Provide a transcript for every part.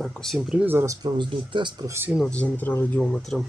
Так, усім привіт. Зараз проведу тест професійного дозиметра-радіометра.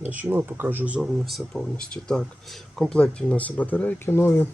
Значить, ну, покажу зовні все повністю. Так, в комплекті в нас батарейки нові.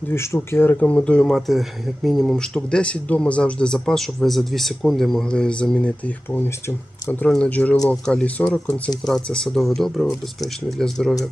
Дві штуки я рекомендую мати як мінімум штук 10 вдома, завжди запас, щоб ви за 2 секунди могли замінити їх повністю. Контрольне джерело калій 40, концентрація садове добриво, безпечне для здоров'я.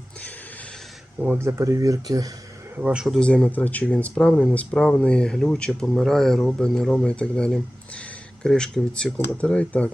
Для перевірки вашого дозиметра, чи він справний, несправний, глюче, помирає, робить, не робить і так далі. Кришки відсіку батарей. Так.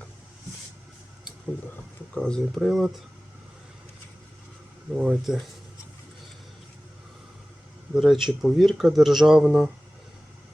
Показує прилад. Давайте. До речі, повірка державна,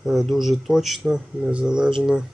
е, дуже точна, незалежна.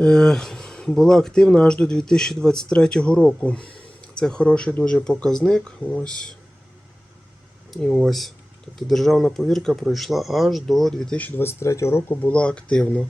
Е, Була активна аж до 2023 року. Це хороший дуже показник. Ось. І ось. Тобто державна повірка пройшла аж до 2023 року, була активно.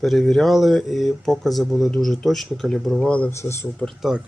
Перевіряли і покази були дуже точні, калібрували, все супер. Так.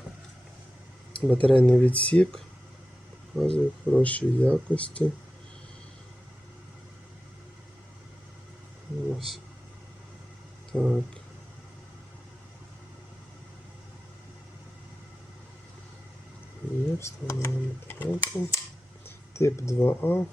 Батарейний відсік. Показує хорошій якості. Ось. Так. Встановлено так. Тип 2А.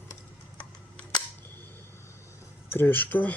Кришка.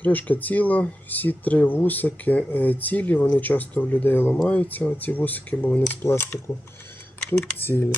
Кришка ціла, всі три вусики е, цілі, вони часто в людей ламаються, ці вусики, бо вони з пластику. Тут цілі.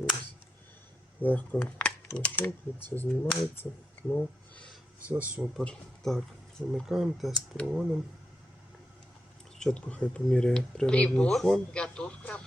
Ось. Легко це знімається. Ну, все супер. Так, вимикаємо, тест проводимо. Спочатку хай поміряє природний фон готов к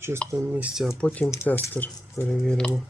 чистому місці, а потім тестер перевіримо.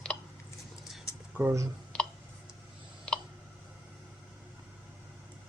Покажу.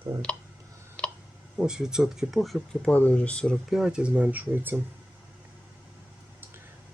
Так. Ось відсотки похибки падають вже 45 і зменшується.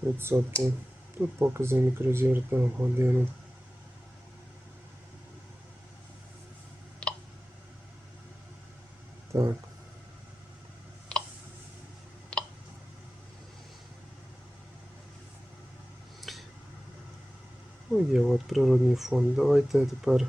Відсотки. Тут покази мікрозірта в годину. Так. Ну, є от природний фон. Давайте тепер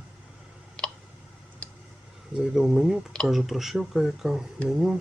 зайду в меню, покажу прошивка, яка меню.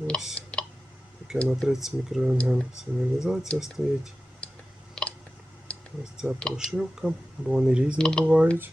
Ось таке на 30 мікрорентген сигналізація стоїть. Ось ця прошивка, бо вони різні бувають.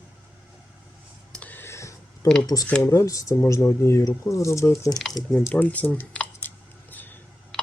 Тепер опускаємо рельс, це можна однією рукою робити, одним пальцем.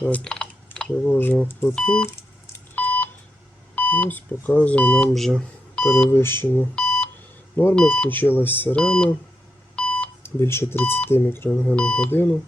Так, приложимо в плиту. Ось показує нам вже перевищення норми, включилась сирена більше 30 мікрорентген в годину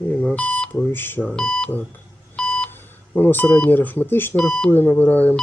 і нас сповіщає. Так. Воно середнє арифметично рахує, набирає.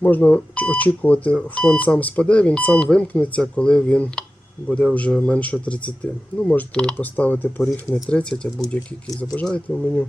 Можна очікувати, фон сам спаде, він сам вимкнеться, коли він буде вже менше 30. Ну, Можете поставити поріг не 30, а будь-який, який забажаєте в меню.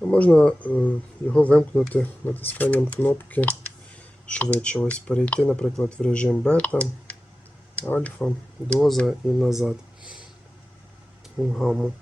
А можна е, його вимкнути натисканням кнопки швидше. Ось перейти, наприклад, в режим бета, альфа, доза і назад у гаму.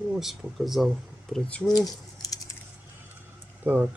Ось показав, працює. Так.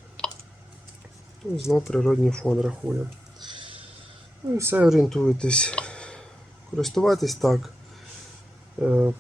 І знову природній фон рахує. Ну і все орієнтуєтесь. Користуватись так. Е,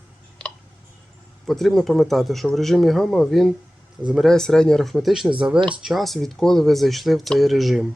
Потрібно пам'ятати, що в режимі гамма він заміряє середнє арифметичне за весь час, відколи ви зайшли в цей режим.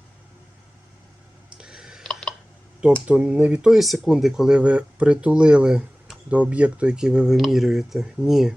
Тобто не від тої секунди, коли ви притулили до об'єкту, який ви вимірюєте. Ні.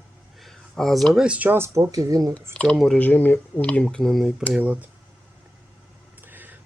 А за весь час, поки він в цьому режимі увімкнений прилад.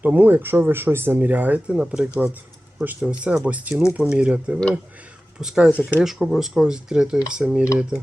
Тому, якщо ви щось заміряєте, наприклад, хочете ось це або стіну поміряти, ви пускаєте кришку обов'язково з відкритою, все міряєте,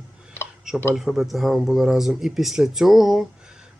щоб альфа бета гамма було разом. І після цього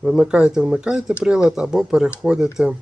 вимикаєте, вмикаєте прилад або переходите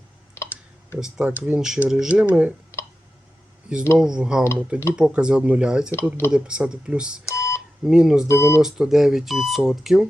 ось так в інші режими і знову в гаму. Тоді покази обнуляються. Тут буде писати плюс-мінус 99%.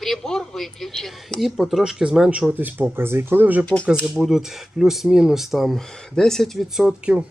Прибор выключен. і потрошки зменшуватись покази. І коли вже покази будуть плюс-мінус там 10%,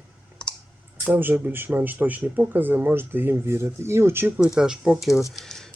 це вже більш-менш точні покази, можете їм вірити. І очікуйте, аж поки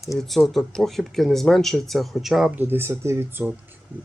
відсоток похибки не зменшиться хоча б до 10%,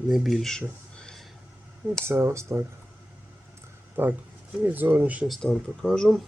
не більше. І все ось так. Так, і зовнішній стан покажу.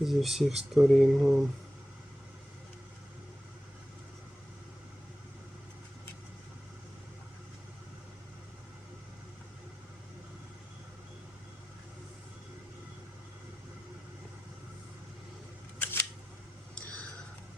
Зі всіх сторін.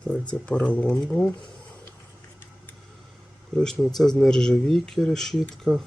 Так, це поролон був. Коричневий це з нержавійки решітка.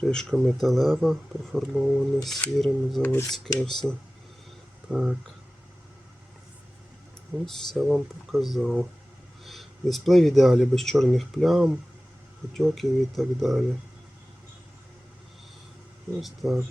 Кришка металева, пофарбована сірим, заводське все. Так. Ось все вам показав. Дисплей в ідеалі без чорних плям, потьоків і так далі. Ось так.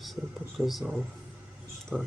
Все показав. Так.